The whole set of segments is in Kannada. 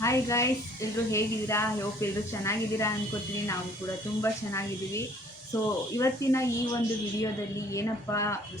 ಹಾಯ್ ಗಾಯ್ಸ್ ಎಲ್ಲರೂ ಹೇಗಿದ್ದೀರಾ? ಹೋಪ್ ಎಲ್ಲರೂ ಚೆನ್ನಾಗಿದ್ದೀರಾ ಅಂದ್ಕೋತೀನಿ ನಾವು ಕೂಡ ತುಂಬ ಚೆನ್ನಾಗಿದ್ದೀವಿ. ಸೊ ಇವತ್ತಿನ ಈ ಒಂದು ವಿಡಿಯೋದಲ್ಲಿ ಏನಪ್ಪ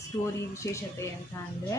ಸ್ಟೋರಿ ವಿಶೇಷತೆ ಅಂತ ಅಂದರೆ,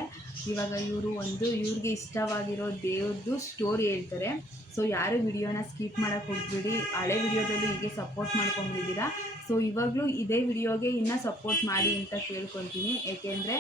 ಇವಾಗ ಇವರು ಒಂದು ಇವ್ರಿಗೆ ಇಷ್ಟವಾಗಿರೋ ದೇವ್ರದ್ದು ಸ್ಟೋರಿ ಹೇಳ್ತಾರೆ. ಸೊ ಯಾರು ವಿಡಿಯೋನ ಸ್ಕಿಪ್ ಮಾಡೋಕ್ಕೆ ಹೋಗ್ಬೇಡಿ, ಹಳೆ ವಿಡಿಯೋದಲ್ಲೂ ಹೀಗೆ ಸಪೋರ್ಟ್ ಮಾಡ್ಕೊಂಡಿದ್ದೀರಾ ಸೊ ಇವಾಗಲೂ ಇದೇ ವಿಡಿಯೋಗೆ ಇನ್ನೂ ಸಪೋರ್ಟ್ ಮಾಡಿ ಅಂತ ಕೇಳ್ಕೊತೀನಿ. ಏಕೆಂದರೆ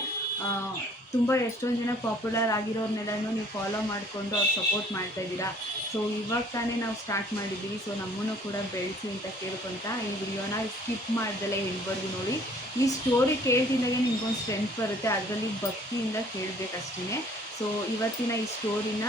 ತುಂಬ ಎಷ್ಟೊಂದು ಜನ ಪಾಪ್ಯುಲರ್ ಆಗಿರೋರ್ನೆಲ್ಲನೂ ನೀವು ಫಾಲೋ ಮಾಡಿಕೊಂಡು ಅವ್ರು ಸಪೋರ್ಟ್ ಮಾಡ್ತಾ ಇದ್ದೀರಾ? ಸೊ ಇವಾಗ ತಾನೇ ನಾವು ಸ್ಟಾರ್ಟ್ ಮಾಡಿದ್ದೀವಿ. ಸೊ ನಮ್ಮನ್ನು ಕೂಡ ಬೆಳೆಸಿ ಅಂತ ಕೇಳ್ಕೊತ ಈ ವಿಡಿಯೋನ ಸ್ಕಿಪ್ ಮಾಡ್ದಲೇ ಹೇಳ್ಬಾರ್ದು ನೋಡಿ. ಈ ಸ್ಟೋರಿ ಕೇಳ್ತಿದ್ದಾಗೆ ನಿಮ್ಗೊಂದು ಸ್ಟ್ರೆಂತ್ ಬರುತ್ತೆ. ಅದರಲ್ಲಿ ಭಕ್ತಿಯಿಂದ ಕೇಳಬೇಕಷ್ಟೇ ಸೊ ಇವತ್ತಿನ ಈ ಸ್ಟೋರಿನ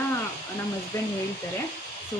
ನಮ್ಮ ಹಸ್ಬೆಂಡ್ ಹೇಳ್ತಾರೆ. ಸೊ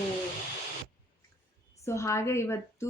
ಸೊ ಹಾಗೆ ಇವತ್ತು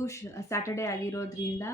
ಸ್ಯಾಟರ್ಡೇ ಆಗಿರೋದ್ರಿಂದ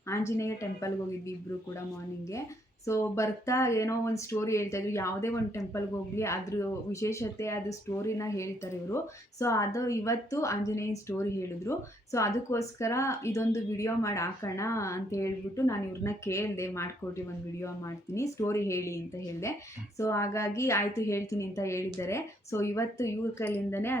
ಆಂಜನೇಯ ಟೆಂಪಲ್ಗೆ ಹೋಗಿದ್ವಿ ಇಬ್ಬರು ಕೂಡ ಮಾರ್ನಿಂಗ್ಗೆ ಸೊ ಬರ್ತಾ ಏನೋ ಒಂದು ಸ್ಟೋರಿ ಹೇಳ್ತಾ ಇದ್ರು. ಯಾವುದೇ ಒಂದು ಟೆಂಪಲ್ಗೆ ಹೋಗಲಿ, ಅದ್ರ ವಿಶೇಷತೆ ಅದು ಸ್ಟೋರಿನ ಹೇಳ್ತಾರೆ ಇವರು. ಸೊ ಅದು ಇವತ್ತು ಆಂಜನೇಯನ ಸ್ಟೋರಿ ಹೇಳಿದ್ರು. ಸೊ ಅದಕ್ಕೋಸ್ಕರ ಇದೊಂದು ವಿಡಿಯೋ ಮಾಡಿ ಹಾಕೋಣ ಅಂತ ಹೇಳ್ಬಿಟ್ಟು ನಾನು ಇವ್ರನ್ನ ಕೇಳಿದೆ, ಮಾಡಿಕೊಡ್ರಿ ಒಂದು ವಿಡಿಯೋ ಮಾಡ್ತೀನಿ ಸ್ಟೋರಿ ಹೇಳಿ ಅಂತ ಹೇಳಿದೆ. ಸೊ ಹಾಗಾಗಿ ಆಯಿತು ಹೇಳ್ತೀನಿ ಅಂತ ಹೇಳಿದ್ದಾರೆ. ಸೊ ಇವತ್ತು ಇವ್ರ ಕೈಲಿಂದನೇ ಆ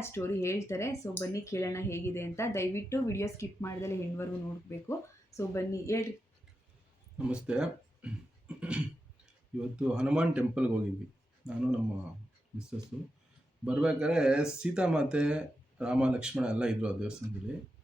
ಸ್ಟೋರಿ ಹೇಳ್ತಾರೆ. ಸೊ ಬನ್ನಿ ಕೇಳೋಣ ಹೇಗಿದೆ ಅಂತ. ದಯವಿಟ್ಟು ವಿಡಿಯೋ ಸ್ಕಿಪ್ ಮಾಡ್ದಲೇ ಹೆಣ್ವರೆಗೂ ನೋಡಬೇಕು. ಸೊ ಬನ್ನಿ, ಹೇಳ್ರಿ. ನಮಸ್ತೆ. ಇವತ್ತು ಹನುಮಾನ್ ಟೆಂಪಲ್ಗೆ ಹೋಗಿದ್ವಿ. ನಾನು, ನಮ್ಮ ಮಿಸ್ಸಸ್ಸು. ಬರ್ಬೇಕಾದ್ರೆ ಸೀತಾಮಾತೆ ರಾಮ ಲಕ್ಷ್ಮಣ ಎಲ್ಲ ಇದ್ದರು ಆ ದೇವಸ್ಥಾನದಲ್ಲಿ.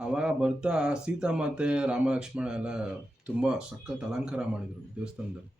ಆವಾಗ ಬರ್ತಾ ಸೀತಾಮಾತೆ ರಾಮ ಲಕ್ಷ್ಮಣ ಎಲ್ಲ ತುಂಬ ಸಖತ್ ಅಲಂಕಾರ ಮಾಡಿದರು ದೇವಸ್ಥಾನದಲ್ಲಿ.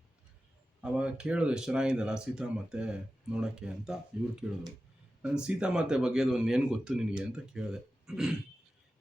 ಆವಾಗ ಕೇಳೋದು ಎಷ್ಟು ಚೆನ್ನಾಗಿದೆಯಲ್ಲ ಸೀತಾಮಾತೆ ನೋಡೋಕ್ಕೆ ಅಂತ ಇವ್ರು ಕೇಳಿದ್ರು. ನಾನು ಸೀತಾಮಾತೆ ಬಗ್ಗೆ ಒಂದು ಏನು ಗೊತ್ತು ನಿನಗೆ ಅಂತ ಕೇಳಿದೆ.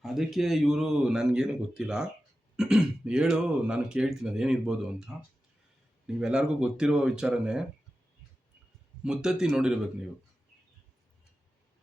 ಅದಕ್ಕೆ ಇವರು, ನನಗೇನು ಗೊತ್ತಿಲ್ಲ. ಹೇಳು, ನಾನು ಕೇಳ್ತೀನಿ ಅದೇನಿರ್ಬೋದು ಅಂತ. ನೀವೆಲ್ಲರಿಗೂ ಗೊತ್ತಿರೋ ವಿಚಾರನೇ, ಮುತ್ತತ್ತಿ ನೋಡಿರ್ಬೇಕು ನೀವು.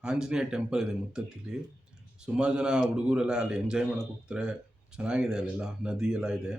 ಆಂಜನೇಯ ಟೆಂಪಲ್ ಇದೆ ಮುತ್ತತ್ತಿಲಿ. ಸುಮಾರು ಜನ ಹುಡುಗರೆಲ್ಲ ಅಲ್ಲಿ ಎಂಜಾಯ್ ಮಾಡೋಕೆ ಹೋಗ್ತಾರೆ. ಚೆನ್ನಾಗಿದೆ ಅಲ್ಲೆಲ್ಲ, ನದಿ ಎಲ್ಲ ಇದೆ.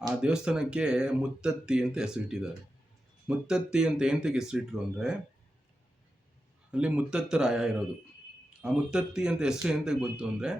ಆ ದೇವಸ್ಥಾನಕ್ಕೆ ಮುತ್ತತ್ತಿ ಅಂತ ಹೆಸರಿಟ್ಟಿದ್ದಾರೆ ಮುತ್ತತ್ತಿ ಅಂತ ಏನಂತಕ್ಕೆ ಹೆಸರಿಟ್ರು ಅಂದರೆ, ಅಲ್ಲಿ ಮುತ್ತತ್ತರಾಯ ಇರೋದು. ಆ ಮುತ್ತತ್ತಿ ಅಂತ ಹೆಸರು ಎಂತಕ್ಕೆ ಬಂತು ಅಂದರೆ,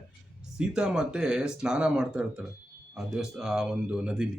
ಸೀತಾಮಾತೆ ಸ್ನಾನ ಮಾಡ್ತಾ ಇರ್ತಾಳೆ. ಆ ದೇವಸ್ಥಾನ ಆ ಒಂದು ನದಿಲಿ.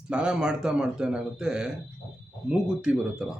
ಸ್ನಾನ ಮಾಡ್ತಾ ಮಾಡ್ತಾ ಏನಾಗುತ್ತೆ? ಮೂಗುತ್ತಿ ಬರುತ್ತಲ್ಲ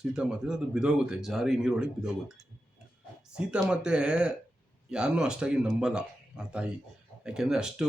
ಸೀತಾಮಾತೆ ಅದು ಬಿದೋಗುತ್ತೆ ಜಾರಿ ನೀರೊಳಗೆ ಬಿದೋಗುತ್ತೆ. ಸೀತಾಮಾತೆ ಯಾರನ್ನೂ ಅಷ್ಟಾಗಿ ನಂಬಲ್ಲ ಆ ತಾಯಿ. ಯಾಕೆಂದರೆ ಅಷ್ಟು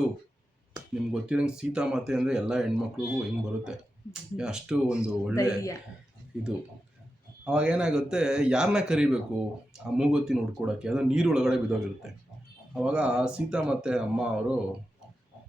ನಿಮ್ಗೆ ಗೊತ್ತಿರಂಗೆ ಸೀತಾಮಾತೆ ಅಂದರೆ ಎಲ್ಲ ಹೆಣ್ಮಕ್ಳಿಗೂ ಹಿಂಗೆ ಬರುತ್ತೆ? ಅಷ್ಟು ಒಂದು ಒಳ್ಳೆ ಇದು. ಅವಾಗ ಏನಾಗುತ್ತೆ? ಯಾರನ್ನ ಕರಿಬೇಕು? ಆ ಮೂಗುತ್ತಿ ನೋಡ್ಕೊಡೋಕ್ಕೆ ಅದು ನೀರೊಳಗಡೆ ಬಿದೋಗಿರುತ್ತೆ. ಅವಾಗ ಸೀತಾ ಮತ್ತು ಅಮ್ಮ ಅವರು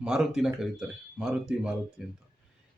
ಮಾರುತಿನ ಕರೀತಾರೆ. ಮಾರುತಿ ಮಾರುತಿ ಅಂತ.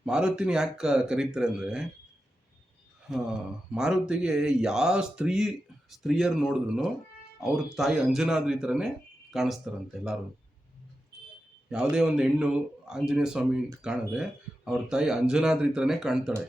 ಮಾರುತಿನ ಯಾಕೆ ಕರೀತಾರೆ ಅಂದರೆ ಮಾರುತಿಗೆ ಯಾವ ಸ್ತ್ರೀ, ಸ್ತ್ರೀಯರು ನೋಡಿದ್ರು ಅವ್ರ ತಾಯಿ ಅಂಜನಾದ್ರಿ ಥರನೇ ಕಾಣಿಸ್ತಾರಂತೆ ಎಲ್ಲರೂ. ಯಾವುದೇ ಒಂದು ಹೆಣ್ಣು ಆಂಜನೇಯ ಸ್ವಾಮಿ ಕಾಣಿದ್ರೆ ಅವ್ರ ತಾಯಿ ಅಂಜನಾದ್ರಿ ಥರನೇ ಕಾಣ್ತಾಳೆ.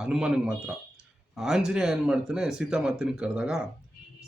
ಹನುಮನಿಗೆ ಮಾತ್ರ. ಆಂಜನೇಯ ಏನು ಮಾಡ್ತಾನೆ, ಸೀತಾಮಾತೆನ ಕರೆದಾಗ,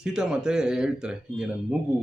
ಸೀತಾಮಾತೆ ಹೇಳ್ತಾರೆ, ಹಿಂಗೆ ನನ್ನ ಮೂಗು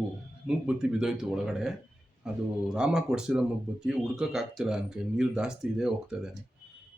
ಮೂಗು ಬತ್ತಿ ಬಿದ್ದೋಯ್ತು ಒಳಗಡೆ. ಅದು ರಾಮ ಕೊಡ್ಸಿರೋ ಮೂಗು ಬತ್ತಿ ಹುಡ್ಕಕ್ಕೆ ಆಗ್ತಿಲ್ಲ ನನ್ನ ನೀರು ಜಾಸ್ತಿ ಇದೆ, ಹೋಗ್ತಾ ಇದೆ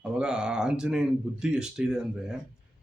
ಅವಾಗ ಆ ಆಂಜನೇಯನ ಬುದ್ಧಿ ಎಷ್ಟಿದೆ ಅಂದರೆ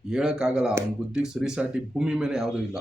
ಹೇಳೋಕ್ಕಾಗಲ್ಲ ಅವನ ಬುದ್ಧಿಗೆ ಸರಿಸಾಟಿ ಭೂಮಿ ಮೇಲೆ ಯಾವುದೂ ಇಲ್ಲ.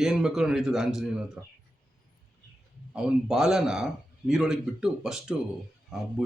ಏನು ಬೇಕಾದ್ರೂ ನಡೀತದೆ ಆಂಜನೇಯನ ಹತ್ರ. ಅವನ ಬಾಲನ ನೀರೊಳಗೆ ಬಿಟ್ಟು ಫಸ್ಟು ಆ ಬು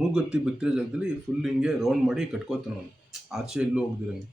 ಮೂಗುತ್ತಿ ಬಿತ್ತಿರೋ ಜಾಗದಲ್ಲಿ ಫುಲ್ ಹಿಂಗೆ ರೌಂಡ್ ಮಾಡಿ ಕಟ್ಕೋತಾನೆ ಅವನು. ಆಚೆ ಎಲ್ಲೂ ಹೋಗ್ದಿರಂಗೆ.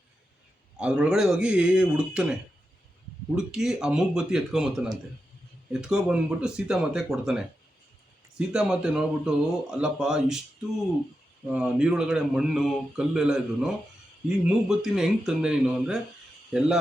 ಅದ್ರೊಳಗಡೆ ಹೋಗಿ ಹುಡುಕ್ತಾನೆ. ಹುಡುಕಿ ಆ ಮೂಗ್ಬತ್ತಿ ಎತ್ಕೊಂಬತ್ತಾನಂತೆ. ಎತ್ಕೊ ಬಂದ್ಬಿಟ್ಟು ಸೀತಾಮಾತೆ ಕೊಡ್ತಾನೆ. ಸೀತಾಮಾತೆ ನೋಡ್ಬಿಟ್ಟು, ಅಲ್ಲಪ್ಪ, ಇಷ್ಟು ನೀರೊಳಗಡೆ ಮಣ್ಣು, ಕಲ್ಲೆಲ್ಲ ಇದ್ರು ಈ ಮೂಗ್ಬತ್ತಿನ ಹೆಂಗೆ ತಂದೆ ನೀನು ಅಂದರೆ, ಎಲ್ಲ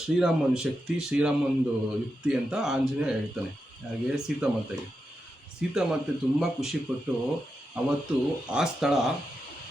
ಶ್ರೀರಾಮನ್ ಶಕ್ತಿ, ಶ್ರೀರಾಮಂದು ಯುಕ್ತಿ ಅಂತ ಆಂಜನೇಯ ಹೇಳ್ತಾನೆ, ಹಾಗೆ ಸೀತಾಮಾತೆಗೆ. ಸೀತಾಮಾತೆ ತುಂಬ ಖುಷಿಪಟ್ಟು ಅವತ್ತು ಆ ಸ್ಥಳ,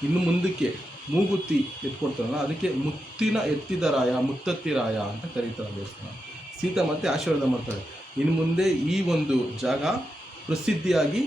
ಇನ್ನು ಮುಂದಕ್ಕೆ ಮೂಗುತ್ತಿ ಎತ್ಕೊಡ್ತಾರಲ್ಲ ಅದಕ್ಕೆ ಮುತ್ತಿನ ಎತ್ತಿದ ರಾಯ, ಮುತ್ತತ್ತಿ ರಾಯ ಅಂತ ಕರೀತಾರೆ ದೇವಸ್ಥಾನ. ಸೀತಾಮಾತೆ ಆಶೀರ್ವಾದ ಮಾಡ್ತಾರೆ. ಇನ್ನು ಮುಂದೆ ಈ ಒಂದು ಜಾಗ ಪ್ರಸಿದ್ಧಿಯಾಗಿ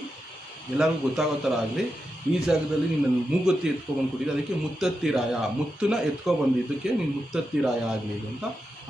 ಎಲ್ಲರಿಗೂ ಗೊತ್ತಾಗೋ ಥರ ಆಗಲಿ ಈ ಜಾಗದಲ್ಲಿ ನಿನ್ನ ಮೂಗುತ್ತಿ ಎತ್ಕೊಬಂದು ಕೊಟ್ಟಿದ್ದು ಅದಕ್ಕೆ ಮುತ್ತತ್ತಿ ರಾಯ ಮುತ್ತನ್ನ ಎತ್ಕೊಬಂದಿದ್ದಕ್ಕೆ ನೀನು ಮುತ್ತತ್ತಿ ರಾಯ ಆಗಲಿ ಅಂತ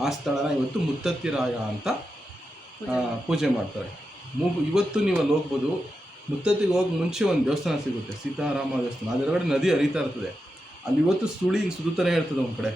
ಆ ಸ್ಥಳನ ಇವತ್ತು ಮುತ್ತತ್ತಿರಾಯ ಅಂತ ಪೂಜೆ ಮಾಡ್ತಾರೆ. ಮೂಗು ಇವತ್ತು ನೀವು ಅಲ್ಲಿ ಹೋಗ್ಬೋದು. ಮುತ್ತತ್ತಿಗೆ ಹೋಗಿ ಮುಂಚೆ ಒಂದು ದೇವಸ್ಥಾನ ಸಿಗುತ್ತೆ ಸೀತಾರಾಮ ದೇವಸ್ಥಾನ. ಅದರೊಳಗಡೆ ನದಿ ಹರಿತಾ ಇರ್ತದೆ. ಅಲ್ಲಿ ಇವತ್ತು ಸುಳಿ ಸುತ್ತಾನೆ ಇರ್ತದೆ ಒಂದು ಕಡೆ.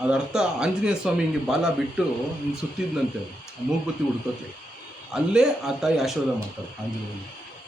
ಅದರ ಅರ್ಥ ಆಂಜನೇಯ ಸ್ವಾಮಿ ಹಿಂಗೆ ಬಾಲ ಬಿಟ್ಟು ಹಿಂಗೆ ಆ ಮೂಗುಬತ್ತಿ ಹುಡ್ಕೋತಿ ಅಲ್ಲೇ ಆ ತಾಯಿ ಆಶೀರ್ವಾದ ಮಾಡ್ತಾರೆ ಆಂಜನೇಯ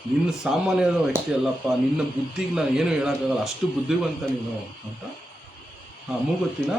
ನಿನ್ನ ಸಾಮಾನ್ಯದ ವ್ಯಕ್ತಿ ಅಲ್ಲಪ್ಪ ನಿನ್ನ ಬುದ್ಧಿಗೆ ನಾನು ಏನು ಹೇಳೋಕ್ಕಾಗಲ್ಲ ಅಷ್ಟು ಬುದ್ಧಿವಂತ ನೀನು ಅಂತ. ಆ, ಮೂಗುತ್ತಿನ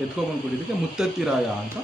ಎತ್ಕೊಬಂದು ಕೊಟ್ಟಿದ್ದಕ್ಕೆ ಮುತ್ತತ್ತಿರಾಯ ಅಂತ.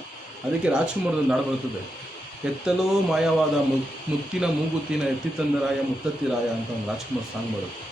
ಅದಕ್ಕೆ ರಾಜ್ಕುಮಾರದಲ್ಲಿ ನಾಡು ಬರ್ತದೆ ಎತ್ತಲೋ ಮಾಯವಾದ ಮುತ್ತಿನ ಮೂಗುತ್ತಿನ ಎತ್ತಿ ತಂದರಾಯ ಮುತ್ತತ್ತಿರಾಯ ಅಂತ ಒಂದು ರಾಜ್ಕುಮಾರ್ ಸಾಂಗ್ ಬರುತ್ತೆ.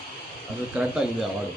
ಅದು ಕರೆಕ್ಟಾಗಿದೆ ಅವಾರ್ಡು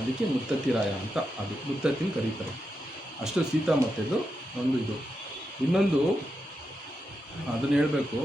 ಅದಕ್ಕೆ ಮುತ್ತತ್ತಿರಾಯ ಅಂತ ಅದು ಮುತ್ತತ್ತಿನ ಕರೀತಾರೆ. ಅಷ್ಟು ಸೀತಾಮತ್ತೆದು ಒಂದು ಇದು. ಇನ್ನೊಂದು, ಅದನ್ನು ಹೇಳಬೇಕು.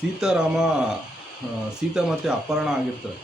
ಸೀತಾರಾಮ ಸೀತಾ ಮತ್ತೆ ಅಪಹರಣ ಆಗಿರ್ತಾರೆ.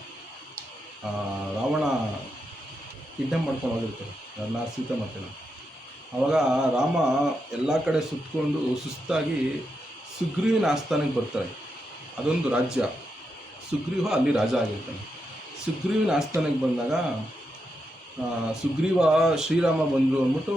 ರಾವಣ ಕಿಡ್ನಾಪ್ ಮಾಡ್ಕೊಂಡು ಹೋಗಿರ್ತಾರೆ. ನನ್ನ ಸೀತಾ ಮತ್ತೆನ. ಅವಾಗ ರಾಮ ಎಲ್ಲ ಕಡೆ ಸುತ್ತಕೊಂಡು ಸುಸ್ತಾಗಿ ಸುಗ್ರೀವಿನ ಆಸ್ಥಾನಕ್ಕೆ ಬರ್ತಾರೆ ಅದೊಂದು ರಾಜ್ಯ. ಸುಗ್ರೀವ ಅಲ್ಲಿ ರಾಜ ಆಗಿರ್ತಾನೆ. ಸುಗ್ರೀವಿನ ಆಸ್ಥಾನಕ್ಕೆ ಬಂದಾಗ ಸುಗ್ರೀವ ಶ್ರೀರಾಮ ಬಂದರು ಅಂದ್ಬಿಟ್ಟು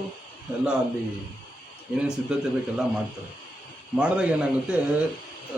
ಎಲ್ಲ ಅಲ್ಲಿ ಏನೇನು ಸಿದ್ಧತೆ ಬೇಕೆಲ್ಲ ಮಾಡ್ತಾರೆ. ಮಾಡಿದಾಗ ಏನಾಗುತ್ತೆ,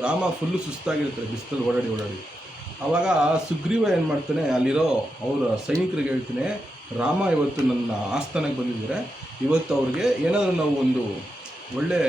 ರಾಮ ಫುಲ್ಲು ಸುಸ್ತಾಗಿರ್ತಾರೆ, ಬಿಸಿಲಲ್ಲಿ ಓಡಾಡಿ ಓಡಾಡಿ. ಆವಾಗ ಸುಗ್ರೀವ ಏನು ಮಾಡ್ತಾನೆ, ಅಲ್ಲಿರೋ ಅವರ ಸೈನಿಕರಿಗೆ ಹೇಳ್ತಾನೆ, ರಾಮ ಇವತ್ತು ನನ್ನ ಆಸ್ಥಾನಕ್ಕೆ ಬಂದಿದ್ದಾರೆ. ಇವತ್ತು ಅವ್ರಿಗೆ ಏನಾದರೂ ನಾವು ಒಂದು ಒಳ್ಳೆ,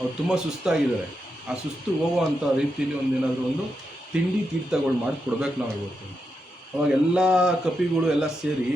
ಅವ್ರು ತುಂಬ ಸುಸ್ತಾಗಿದ್ದಾರೆ. ಆ ಸುಸ್ತು ಹೋಗುವಂಥ ರೀತಿಯಲ್ಲಿ ಒಂದು ಏನಾದರೂ ಒಂದು ತಿಂಡಿ ತೀರ್ಥಗಳು ಮಾಡಿ ಕೊಡ್ಬೇಕು ನಾವು ಇವತ್ತು. ಅವಾಗ ಎಲ್ಲ ಕಪಿಗಳು ಎಲ್ಲ ಸೇರಿ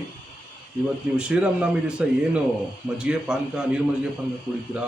ಇವತ್ತು ನೀವು ಶ್ರೀರಾಮನವಮಿ ದಿವಸ ಏನು ಮಜ್ಜಿಗೆ ಪಾನಕ ನೀರು ಮಜ್ಜಿಗೆ ಪಾನಕ ಕುಡಿತೀರಾ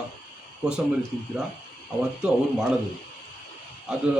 ಕೋಸಂಬರಿ ತಿಂತೀರಾ ಅವತ್ತು ಅವ್ರು ಮಾಡೋದು. ಅದು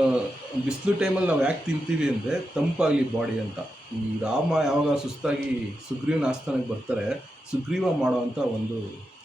ಬಿಸಿಲು ಟೈಮಲ್ಲಿ ನಾವು ಯಾಕೆ ತಿಂತೀವಿ ಅಂದರೆ ತಂಪಾಗಲಿ ಬಾಡಿ ಅಂತ. ಈ ರಾಮ ಯಾವಾಗ ಸುಸ್ತಾಗಿ ಸುಗ್ರೀವನ ಆಸ್ಥಾನಕ್ಕೆ ಬರ್ತಾರೆ ಸುಗ್ರೀವ ಮಾಡೋವಂಥ ಒಂದು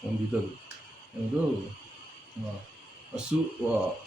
ಒಂದು ಇದದು. ಆ, ಸು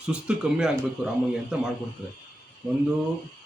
ಸುಸ್ತು ಕಮ್ಮಿ ಆಗಬೇಕು ರಾಮಗೆ ಅಂತ ಮಾಡಿಕೊಡ್ತಾರೆ. ಒಂದು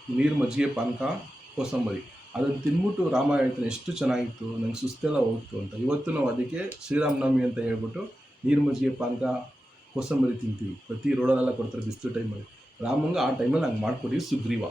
ನೀರು ಮಜ್ಜಿಗೆ ಪಾನಕ ಕೋಸಂಬರಿ. ಅದನ್ನು ತಿನ್ಬಿಟ್ಟು ರಾಮ ಹೇಳ್ತಾನೆ ಎಷ್ಟು ಚೆನ್ನಾಗಿತ್ತು, ನಂಗೆ ಸುಸ್ತೆಲ್ಲ ಹೋಗ್ತು ಅಂತ. ಇವತ್ತು ನಾವು ಅದಕ್ಕೆ ಶ್ರೀರಾಮನವಮಿ ಅಂತ ಹೇಳ್ಬಿಟ್ಟು ನೀರು ಮಜ್ಜಿಗೆ ಪಾನಕ, ಕೋಸಂಬರಿ ತಿಂತೀವಿ. ಪ್ರತಿ ರೋಡಲ್ಲೆಲ್ಲ ಕೊಡ್ತಾರೆ ಬಿಸಿಲು ಟೈಮಲ್ಲಿ ರಾಮಂಗೆ ಆ ಟೈಮಲ್ಲಿ ಹಂಗೆ ಮಾಡಿಕೊಡಿ ಸುಗ್ರೀವ.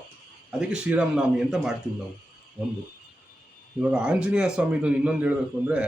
ಅದಕ್ಕೆ ಶ್ರೀರಾಮನವಮಿ ಅಂತ ಮಾಡ್ತೀವಿ ನಾವು, ಒಂದು. ಇವಾಗ ಆಂಜನೇಯ ಸ್ವಾಮಿದು ಇನ್ನೊಂದು ಹೇಳಬೇಕು ಅಂದರೆ,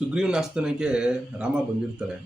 ಸುಗ್ರೀವನ ಆಸ್ಥಾನಕ್ಕೆ ರಾಮ ಬಂದಿರ್ತಾರೆ.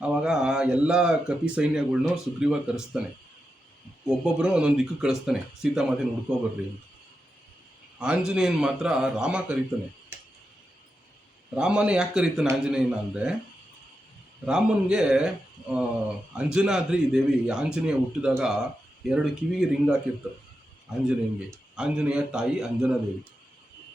ಆವಾಗ ಎಲ್ಲ ಕಪಿ ಸೈನ್ಯಗಳನ್ನೂ ಸುಗ್ರೀವ ಕರೆಸ್ತಾನೆ. ಒಬ್ಬೊಬ್ಬರು ಒಂದೊಂದು ದಿಕ್ಕು ಕಳಿಸ್ತಾನೆ. ಸೀತಾಮಾತೆನ ಹುಡ್ಕೊಬರ್ರಿ ಅಂತ. ಆಂಜನೇಯನ್ ಮಾತ್ರ ರಾಮ ಕರೀತಾನೆ. ರಾಮನೇ ಯಾಕೆ ಕರೀತಾನೆ ಆಂಜನೇಯನ ಅಂದರೆ? ರಾಮನಿಗೆ ಅಂಜನಾದ್ರಿ ದೇವಿ ಆಂಜನೇಯ ಹುಟ್ಟಿದಾಗ ಎರಡು ಕಿವಿಗೆ ರಿಂಗ್ ಹಾಕಿರ್ತಾರೆ ಆಂಜನೇಯನಿಗೆ. ಆಂಜನೇಯ ತಾಯಿ ಅಂಜನಾದೇವಿ.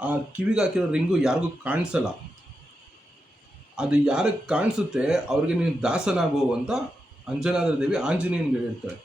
ಆ ಕಿವಿಗೆ ಹಾಕಿರೋ ರಿಂಗು ಯಾರಿಗೂ ಕಾಣಿಸಲ್ಲ. ಅದು ಯಾರಿಗೆ ಕಾಣಿಸುತ್ತೆ ಅವ್ರಿಗೆ ನೀನು ದಾಸನಾಗೋ ಅಂತ ಅಂಜನಾದ್ರ ದೇವಿ ಆಂಜನೇಯನ್ಗೆ ಹೇಳ್ತಾರೆ.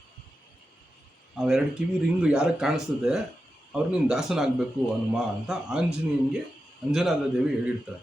ಅವೆರಡು ಕಿವಿ ರಿಂಗು ಯಾರಿಗೆ ಕಾಣಿಸ್ತದೆ ಅವ್ರಿಗೆ ನೀನು ದಾಸನಾಗಬೇಕು ಹನುಮ ಅಂತ ಆಂಜನೇಯನಿಗೆ ಅಂಜನಾದ ದೇವಿ ಹೇಳಿರ್ತಾರೆ.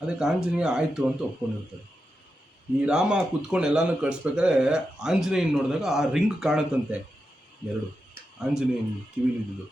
ಅದಕ್ಕೆ ಆಂಜನೇಯ ಆಯಿತು ಅಂತ ಒಪ್ಕೊಂಡಿರ್ತಾರೆ. ಈ ರಾಮ ಕುತ್ಕೊಂಡು ಎಲ್ಲಾನು ಕಳಿಸ್ಬೇಕಾದ್ರೆ ಆಂಜನೇಯನ್ ನೋಡಿದಾಗ ಆ ರಿಂಗ್ ಕಾಣುತ್ತಂತೆ ಎರಡು. ಆಂಜನೇಯನ್ ಕಿವಿಲಿದ್ದು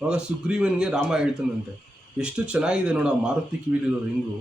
ಅವಾಗ ಸುಗ್ರೀವನ್ಗೆ ರಾಮ ಹೇಳ್ತಾನಂತೆ, ಎಷ್ಟು ಚೆನ್ನಾಗಿದೆ ನೋಡ ಮಾರುತಿ ಕಿವಿಲಿರೋ ರಿಂಗು,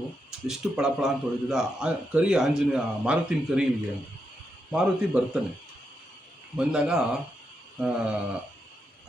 ಎಷ್ಟು ಪಳಪಳ ಅಂತ ಹೊಡಿತಿದ್ದ ಆ ಕರಿ ಆಂಜನೇಯ, ಮಾರುತಿನ ಕರಿ ಇಲ್ಲಿಗೆ ಅಂತ. ಮಾರುತಿ ಬರ್ತಾನೆ. ಬಂದಾಗ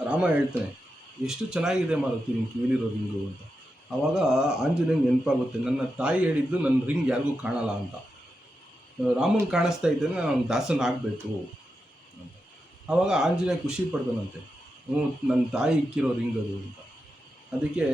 ರಾಮ ಹೇಳ್ತಾನೆ ಎಷ್ಟು ಚೆನ್ನಾಗಿದೆ ಮಾರುತಿ ನಿನ್ನ ಕೇಳಿರೋ ರಿಂಗು ಅಂತ. ಆವಾಗ ಆಂಜನೇಯ ನೆನಪಾಗುತ್ತೆ, ನನ್ನ ತಾಯಿ ಹೇಳಿದ್ದು ನನ್ನ ರಿಂಗ್ ಯಾರಿಗೂ ಕಾಣಲ್ಲ ಅಂತ. ರಾಮನ್ ಕಾಣಿಸ್ತಾ ಇದ್ದರೆ ನಾನು ದಾಸನ ಆಗಬೇಕು ಅಂತ. ಆವಾಗ ಆಂಜನೇಯ ಖುಷಿ ಪಡ್ತಾನಂತೆ ಹ್ಞೂ ನನ್ನ ತಾಯಿ ಇಕ್ಕಿರೋ ರಿಂಗ್ ಅದು ಅಂತ. ಅದಕ್ಕೆ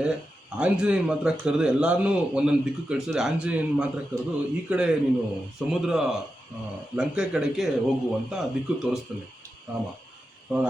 ಆಂಜನೇಯನ್ ಮಾತ್ರ ಕರೆದು ಎಲ್ಲರನ್ನೂ ಒಂದೊಂದು ದಿಕ್ಕು ಕಳಿಸಿದ್ರೆ ಆಂಜನೇಯನ್ ಮಾತ್ರ ಕರೆದು ಈ ಕಡೆ ನೀನು ಸಮುದ್ರ ಲಂಕೆ ಕಡೆಗೆ ಹೋಗು ಅಂತ ದಿಕ್ಕು ತೋರಿಸ್ತಾನೆ ರಾಮ.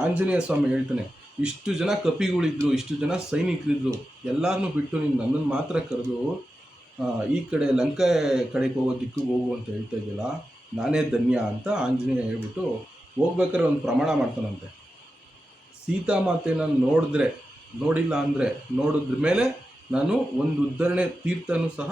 ಆಂಜನೇಯ ಸ್ವಾಮಿ ಹೇಳ್ತಾನೆ ಇಷ್ಟು ಜನ ಕಪಿಗಳಿದ್ರು, ಇಷ್ಟು ಜನ ಸೈನಿಕರಿದ್ರು ಎಲ್ಲರನ್ನೂ ಬಿಟ್ಟು ನೀನು ನನ್ನನ್ನು ಮಾತ್ರ ಕರೆದು ಈ ಕಡೆ ಲಂಕೆ ಕಡೆಗೆ ಹೋಗೋ ದಿಕ್ಕಿಗೆ ಹೋಗು ಅಂತ ಹೇಳ್ತಾ ಇದೆಯಲ್ಲ ನಾನೇ ಧನ್ಯ ಅಂತ ಆಂಜನೇಯ ಹೇಳ್ಬಿಟ್ಟು ಹೋಗ್ಬೇಕಾದ್ರೆ ಒಂದು ಪ್ರಮಾಣ ಮಾಡ್ತಾನಂತೆ. ಸೀತಾ ಮಾತೆಯನ್ನು ನೋಡಿದ್ರೆ, ನೋಡಿಲ್ಲ ಅಂದರೆ ನೋಡಿದ್ರ ಮೇಲೆ ನಾನು ಒಂದು ಉದ್ಧರಣೆ ತೀರ್ಥನೂ ಸಹ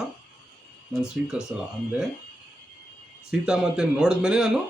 ನಾನು ಸ್ವೀಕರಿಸಲ್ಲ. ಅಂದರೆ ಸೀತಾಮಾತೆ ನೋಡಿದ್ಮೇಲೆ ನಾನು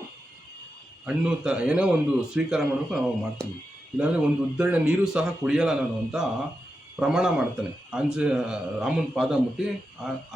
ಹಣ್ಣು ತ, ಏನೋ ಒಂದು ಸ್ವೀಕಾರ ಮಾಡಬೇಕು ನಾವು ಮಾಡ್ತೀನಿ ಇಲ್ಲಾಂದರೆ ಒಂದು ಉದ್ದರಣೆ ನೀರು ಸಹ ಕುಡಿಯಲ್ಲ ನಾನು ಅಂತ ಪ್ರಮಾಣ ಮಾಡ್ತಾನೆ. ಆಂಜ, ರಾಮನ ಪಾದ ಮುಟ್ಟಿ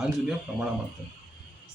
ಆಂಜನೇಯ ಪ್ರಮಾಣ ಮಾಡ್ತಾನೆ.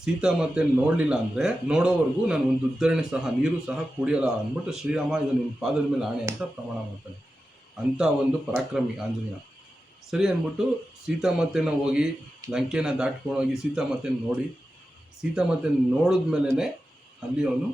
ಸೀತಾಮಾತೆ ನೋಡಲಿಲ್ಲ ಅಂದರೆ ನೋಡೋವರೆಗೂ ನಾನು ಒಂದು ಉದ್ದರಣೆ ಸಹ ನೀರು ಸಹ ಕುಡಿಯಲ್ಲ ಅಂದ್ಬಿಟ್ಟು ಶ್ರೀರಾಮ ಇದು ನಿಮ್ಮ ಪಾದದ ಮೇಲೆ ಆಣೆ ಅಂತ ಪ್ರಮಾಣ ಮಾಡ್ತಾನೆ. ಅಂಥ ಒಂದು ಪರಾಕ್ರಮಿ ಆಂಜನೇಯ. ಸರಿ ಅಂದ್ಬಿಟ್ಟು ಸೀತಾಮಾತೆನ ಹೋಗಿ ಲಂಕೆನ ದಾಟ್ಕೊಂಡು ಹೋಗಿ ಸೀತಾಮಾತೆನ ನೋಡಿ. ಸೀತಾ ನೋಡಿದ ಮೇಲೇ ಅಲ್ಲಿ ಅವನು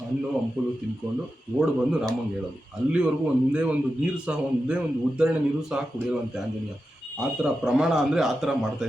ಹಣ್ಣು ಹಂಪಲು ತಿನ್ಕೊಂಡು ಓಡ್ ಬಂದು ರಾಮಂಗೆ ಹೇಳೋದು. ಅಲ್ಲಿವರೆಗೂ ಒಂದೇ ಒಂದು ನೀರು ಸಹ, ಒಂದೇ ಒಂದು ಉದ್ಧರಣೆ ನೀರು ಸಹ ಕುಡಿಯುವಂತೆ ಆಂಜನೇಯ. ಆ ಥರ ಪ್ರಮಾಣ ಅಂದರೆ ಆ ಥರ ಮಾಡ್ತಾ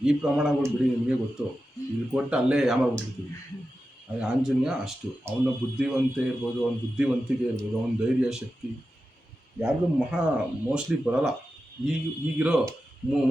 ಈ ಪ್ರಮಾಣಗಳು ಬಿಡಿ, ನಿಮಗೆ ಗೊತ್ತು. ಇಲ್ಲಿ ಕೊಟ್ಟು ಅಲ್ಲೇ ಯಾಮಾಗ್ಬಿಟ್ಟಿರ್ತೀವಿ ಅದೇ ಆಂಜನೇಯ ಅಷ್ಟು. ಅವನ ಬುದ್ಧಿವಂತೆ ಇರ್ಬೋದು, ಅವನ ಬುದ್ಧಿವಂತಿಕೆ ಇರ್ಬೋದು, ಅವನ ಧೈರ್ಯ, ಶಕ್ತಿ ಯಾರಿಗೂ ಮಹಾ ಮೋಸ್ಟ್ಲಿ ಬರಲ್ಲ. ಈಗ, ಈಗಿರೋ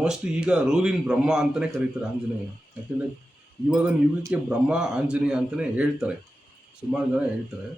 ಮೋಸ್ಟ್ಲಿ ಈಗ ರೂಲಿನ್ ಬ್ರಹ್ಮ ಅಂತಲೇ ಕರೀತಾರೆ ಆಂಜನೇಯ. ಯಾಕೆಂದರೆ ಇವಾಗ ಯುಗಕ್ಕೆ ಬ್ರಹ್ಮ, ಆಂಜನೇಯ ಅಂತಲೇ ಹೇಳ್ತಾರೆ. ಸುಮಾರು ಜನ ಹೇಳ್ತಾರೆ.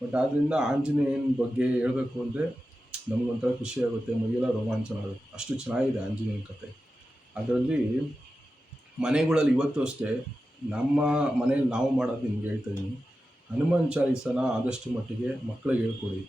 ಬಟ್ ಆದ್ದರಿಂದ ಆಂಜನೇಯನ ಬಗ್ಗೆ ಹೇಳಬೇಕು ಅಂದರೆ ನಮಗೊಂಥರ ಖುಷಿ ಆಗುತ್ತೆ, ಮೈಯೆಲ್ಲ ರೋಮಾಂಚನ ಆಗುತ್ತೆ. ಅಷ್ಟು ಚೆನ್ನಾಗಿದೆ ಆಂಜನೇಯನ ಕತೆ. ಅದರಲ್ಲಿ ಮನೆಗಳಲ್ಲಿ ಇವತ್ತು ಅಷ್ಟೇ ನಮ್ಮ ಮನೇಲಿ ನಾವು ಮಾಡೋದು ನಿಮ್ಗೆ ಹೇಳ್ತಾಯಿದ್ದೀನಿ ಹನುಮಾನ್ ಚಾಲೀಸನ ಆದಷ್ಟು ಮಟ್ಟಿಗೆ ಮಕ್ಕಳಿಗೆ ಹೇಳ್ಕೊಡಿ.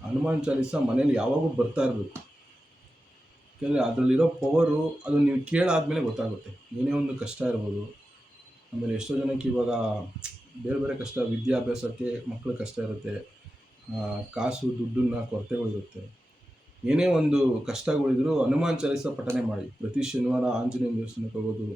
ಹನುಮಾನ್ ಚಾಲೀಸ ಮನೇಲಿ ಯಾವಾಗೂ ಬರ್ತಾ ಇರಬೇಕು. ಯಾಕೆಂದರೆ ಅದರಲ್ಲಿರೋ ಪವರು ಅದು ನೀವು ಕೇಳಾದ್ಮೇಲೆ ಗೊತ್ತಾಗುತ್ತೆ. ಏನೇ ಒಂದು ಕಷ್ಟ ಇರ್ಬೋದು. ಆಮೇಲೆ ಎಷ್ಟೋ ಜನಕ್ಕೆ ಇವಾಗ ಬೇರೆ ಬೇರೆ ಕಷ್ಟ, ವಿದ್ಯಾಭ್ಯಾಸಕ್ಕೆ ಮಕ್ಕಳು ಕಷ್ಟ ಇರುತ್ತೆ. ಕಾಸು, ದುಡ್ಡನ್ನ ಕೊರತೆಗಳಿರುತ್ತೆ ಏನೇ ಒಂದು ಕಷ್ಟಗಳಿದ್ರೂ ಹನುಮಾನ್ ಚಾಲೀಸ ಪಠನೆ ಮಾಡಿ. ಪ್ರತಿ ಶನಿವಾರ ಆಂಜನೇಯ ದೇವಸ್ಥಾನಕ್ಕೆ ಹೋಗೋದು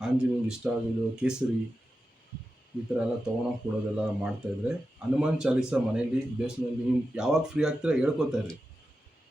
ಆಂಜನೇಯಂಗೆ ಇಷ್ಟ ಆಗೋದು ಕೇಸರಿ, ಈ ಥರ ಎಲ್ಲ ತೊಗೊಂಡೋಗಿ ಕೊಡೋದೆಲ್ಲ ಮಾಡ್ತಾಯಿದ್ರೆ ಹನುಮಾನ್ ಚಾಲೀಸ ಮನೆಯಲ್ಲಿ, ದೇವಸ್ಥಾನದಲ್ಲಿ ನೀವು ಯಾವಾಗ ಫ್ರೀ ಆಗ್ತೀರಾ ಹೇಳ್ಕೊತಾ ಇರ್ರಿ.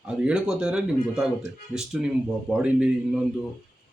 ಅದು ಹೇಳ್ಕೊತಾ ಇದ್ರೆ ನಿಮ್ಗೆ ಗೊತ್ತಾಗುತ್ತೆ ಎಷ್ಟು ನಿಮ್ಮ ಬಾಡಿಲಿ ಇನ್ನೊಂದು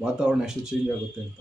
ವಾತಾವರಣ ಎಷ್ಟು ಚೇಂಜ್ ಆಗುತ್ತೆ ಅಂತ.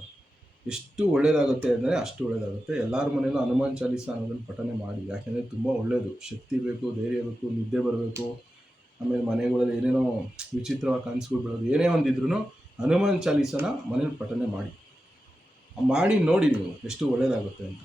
ಎಷ್ಟು ಒಳ್ಳೆಯದಾಗುತ್ತೆ ಅಂದರೆ ಅಷ್ಟು ಒಳ್ಳೆಯದಾಗುತ್ತೆ ಎಲ್ಲರ ಮನೇಲೂ ಹನುಮಾನ್ ಚಾಲೀಸ ಅನ್ನೋದನ್ನು ಪಠನೆ ಮಾಡಿ. ಯಾಕೆಂದರೆ ತುಂಬ ಒಳ್ಳೆಯದು ಶಕ್ತಿ ಬೇಕು, ಧೈರ್ಯ ಬೇಕು, ನಿದ್ದೆ ಬರಬೇಕು. ಆಮೇಲೆ ಮನೆಗಳಲ್ಲಿ ಏನೇನೋ ವಿಚಿತ್ರವಾಗಿ ಕನಸುಗಳು ಬಿಡೋದು ಏನೇ ಒಂದಿದ್ರು ಹನುಮಾನ್ ಚಾಲೀಸನ ಮನೇಲಿ ಪಠನೆ ಮಾಡಿ. ಮಾಡಿ ನೋಡಿ ನೀವು ಎಷ್ಟು ಒಳ್ಳೆಯದಾಗುತ್ತೆ ಅಂತ.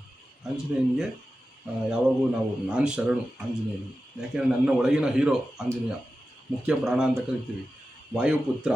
ಆಂಜನೇಯನಿಗೆ ಯಾವಾಗೂ ನಾವು, ನಾನು ಶರಣು ಆಂಜನೇಯನಿಗೆ ಯಾಕೆಂದರೆ ನನ್ನ ಒಳಗಿನ ಹೀರೋ ಆಂಜನೇಯ. ಮುಖ್ಯ ಪ್ರಾಣ ಅಂತ ಕರಿತೀವಿ. ವಾಯುಪುತ್ರ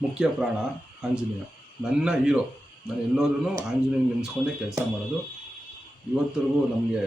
ಮುಖ್ಯ ಪ್ರಾಣ ಆಂಜನೇಯ. ನನ್ನ ಹೀರೋ ನಾನು ಎಲ್ಲೋದ್ರೂ ಆಂಜನೇಯನ ನೆನೆಸ್ಕೊಂಡೇ ಕೆಲಸ ಮಾಡೋದು. ಇವತ್ತರೆಗೂ ನಮಗೆ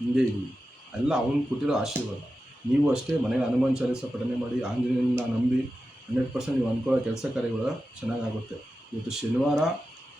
ಹಿಂದೆ ಇಲ್ಲಿ ಎಲ್ಲ ಅವ್ನು ಕೊಟ್ಟಿರೋ ಆಶೀರ್ವಾದ. ನೀವು ಅಷ್ಟೇ ಮನೇಲಿ ಹನುಮಾನ್ ಚಾಲೀಸ ಪಠನೆ ಮಾಡಿ ಆಂಜನೇಯನ ನಂಬಿ ಹಂಡ್ರೆಡ್ ಪರ್ಸೆಂಟ್ ನೀವು ಅನ್ಕೊಳ್ಳೋ ಕೆಲಸ ಕಾರ್ಯಗಳು ಚೆನ್ನಾಗಾಗುತ್ತೆ. ಇವತ್ತು ಶನಿವಾರ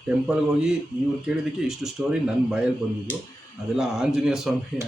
ಟೆಂಪಲ್ಗೆ ಹೋಗಿ ಇವ್ರು ಕೇಳಿದ್ದಕ್ಕೆ ಇಷ್ಟು ಸ್ಟೋರಿ ನನ್ನ ಬಾಯಲ್ಲಿ ಬಂದಿದ್ದು. ಅದೆಲ್ಲ ಆಂಜನೇಯ ಸ್ವಾಮಿ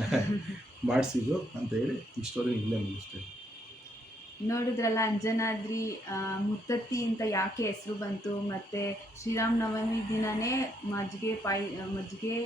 ಮಾಡಿಸಿದ್ದು ಅಂತ ಹೇಳಿ ಈ ಸ್ಟೋರಿ ಇಲ್ಲೇ ಮುಗಿಸ್ತೇನೆ. ನೋಡಿದ್ರಲ್ಲ ಅಂಜನಾದ್ರಿ ಮುತ್ತತ್ತಿ ಅಂತ ಯಾಕೆ ಹೆಸರು ಬಂತು? ಮತ್ತು ಶ್ರೀರಾಮನವಮಿ ದಿನನೇ ಮಜ್ಜಿಗೆ ಪಾಯ್ ಮಜ್ಜಿಗೆ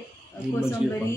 ಕೋಸಂಬರಿ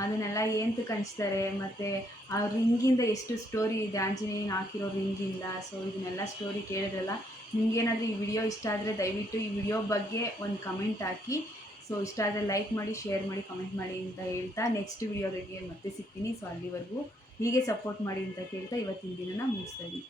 ಅದನ್ನೆಲ್ಲ ಏಂತ ಕಂಚ್ತಾರೆ? ಮತ್ತೆ ಆ ರಿಂಗಿಂದ ಎಷ್ಟು ಸ್ಟೋರಿ ಇದೆ? ಆಂಜನೇಯನ ಹಾಕಿರೋ ರಿಂಗಿಂದ. ಸೊ ಇದನ್ನೆಲ್ಲ ಸ್ಟೋರಿ ಕೇಳಿದ್ರಲ್ಲ ನಿಮ್ಗೇನಾದರೂ ಈ ವಿಡಿಯೋ ಇಷ್ಟ ಆದರೆ ದಯವಿಟ್ಟು ಈ ವಿಡಿಯೋ ಬಗ್ಗೆ ಒಂದು ಕಮೆಂಟ್ ಹಾಕಿ. ಸೊ ಇಷ್ಟ ಆದರೆ ಲೈಕ್ ಮಾಡಿ ಶೇರ್ ಮಾಡಿ ಕಮೆಂಟ್ ಮಾಡಿ ಅಂತ ಹೇಳ್ತಾ ನೆಕ್ಸ್ಟ್ ವಿಡಿಯೋಗೆ ಮತ್ತೆ ಸಿಗ್ತೀನಿ. ಸೊ ಅಲ್ಲಿವರೆಗೂ ಹೀಗೆ ಸಪೋರ್ಟ್ ಮಾಡಿ ಅಂತ ಕೇಳ್ತಾ ಇವತ್ತಿನ ದಿನನ ಮುಗಿಸ್ತಾ ಇದ್ದೀನಿ.